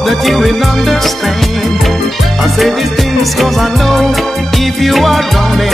hope that you will understand. I say these things cause I know if you are lonely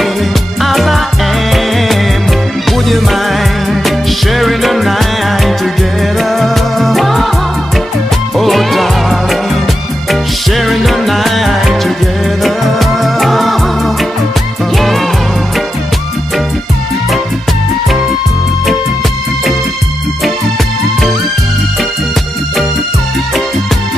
as I am, would you mind?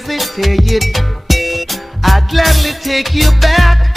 hesitate. I'd gladly take you back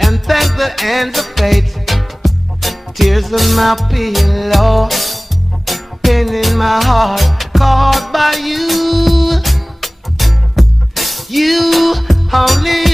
and thank the hands of fate. Tears on my pillow, pain in my heart, caught by you. You only.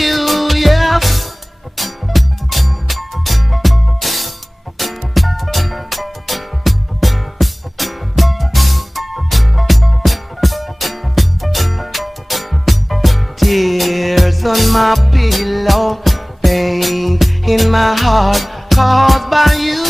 tears on my pillow, pain in my heart caused by you.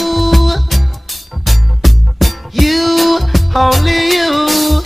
You, only you.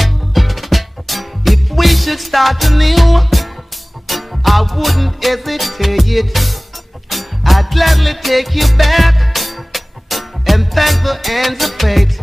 If we should start anew, I wouldn't hesitate. I'd gladly take you back and thank the hands of fate.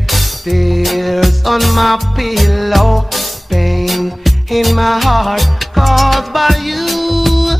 Tears on my pillow, pain in my heart caused by you.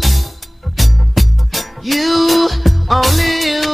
You only you.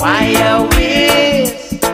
Why you waste?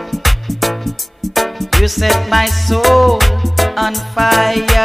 You set my soul on fire.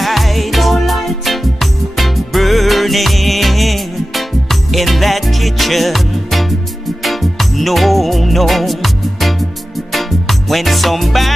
light, no light burning in that kitchen. No, no. When somebody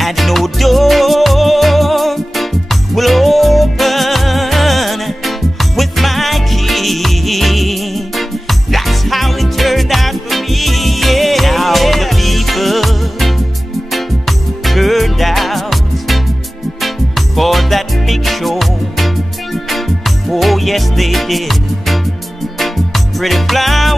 and no door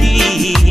key.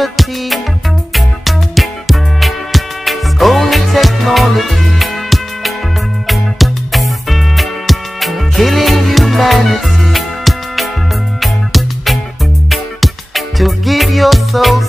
poverty. It's only technology killing humanity. To give your soul.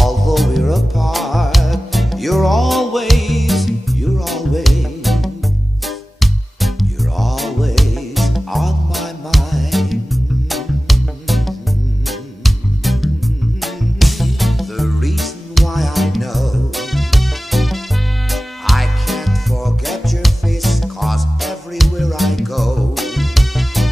although we're apart.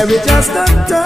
Don't with just a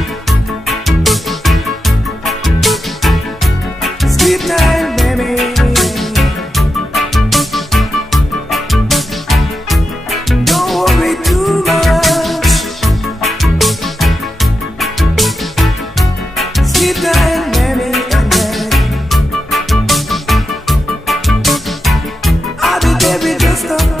there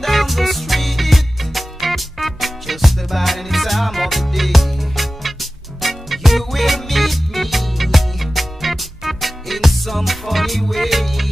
down the street just about any time of the day. You will meet me in some funny way.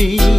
mí.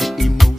My emotions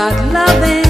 start loving